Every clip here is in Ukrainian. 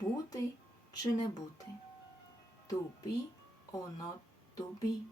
бути чи не бути. To be or not to be.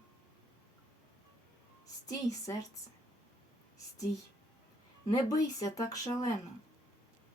Стій, серце, стій, не бийся так шалено,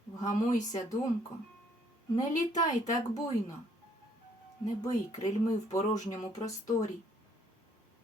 вгамуйся, думко, не літай так буйно, не бий крильми в порожньому просторі.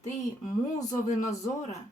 Ти, музо винозора,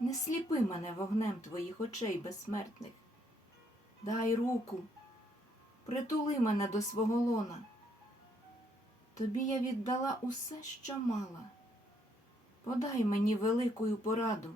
не сліпи мене вогнем твоїх очей безсмертних. Дай руку, притули мене до свого лона. Тобі я віддала усе, що мала. Подай мені великою пораду.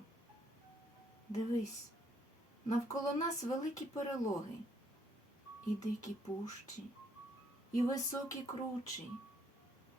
Дивись, навколо нас великі перелоги, і дикі пущі, і високі кручі,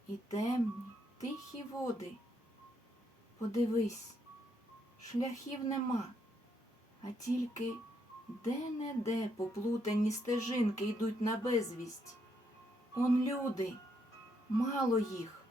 і темні, тихі води. Подивись, шляхів нема, а тільки де-не-де поплутані стежинки йдуть на безвість. Он люди, мало їх,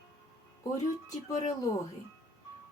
орють ті перелоги.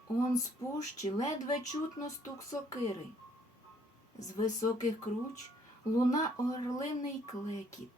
Он з пущі ледве чутно стук сокири. З високих круч луна орлиний клекіт.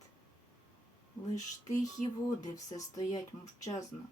Лиш тихі води все стоять мовчазно,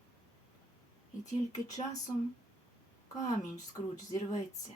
і тільки часом камінь з круч зірветься,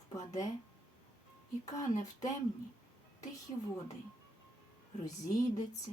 впаде і кане в темні тихі води, розійдеться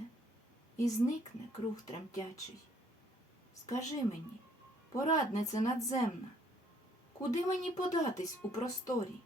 і зникне круг тремтячий. Скажи мені, порадниця надземна, куди мені податись у просторі?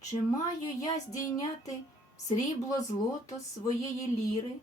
Чи маю я здійняти срібло злото своєї ліри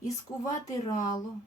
і скувати рало,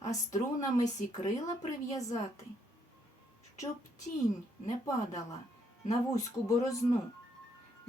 а струнами сікрила прив'язати, щоб тінь не падала на вузьку борозну,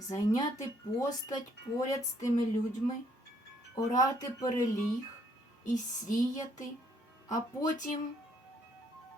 зайняти постать поряд з тими людьми, орати переліг і сіяти, а потім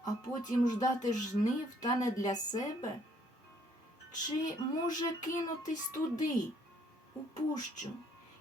а потім ждати жнив та не для себе? Чи може кинутись туди, у пущу,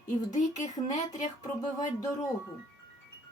і в диких нетрях пробивать дорогу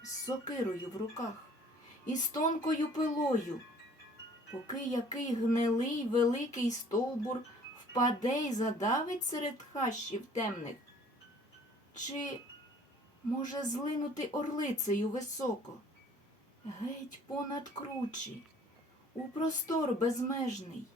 з сокирою в руках і з тонкою пилою, поки який гнилий великий стовбур впаде й задавить серед хащів темних? Чи може злинути орлицею високо? геть понад кручі, у простор безмежний,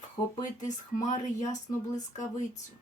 вхопити з хмари ясну блискавицю,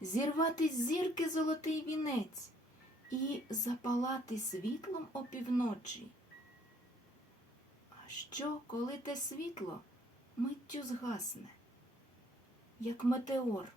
зірвати з зірки золотий вінець і запалати світлом опівночі. А що, коли те світло миттю згасне, як метеор,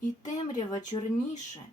і темрява чорніше,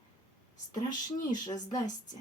страшніше здасться,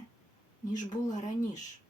ніж була раніше?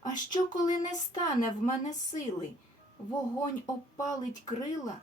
А що, коли не стане в мене сили, вогонь опалить крила,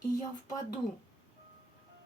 і я впаду,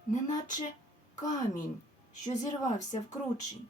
неначе камінь, що зірвався в кручі,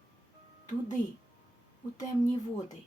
туди, у темні води,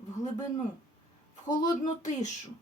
в глибину, в холодну тишу,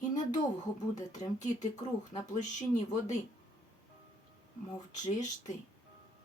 і недовго буде тремтіти круг на площині води. Мовчиш ти,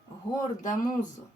горда музо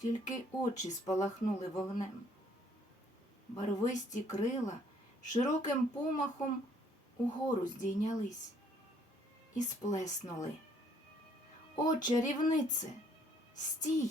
тільки очі спалахнули вогнем. Барвисті крила широким помахом угору здійнялись і сплеснули. О, чарівнице, стій,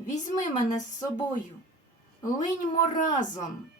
візьми мене з собою, линьмо разом.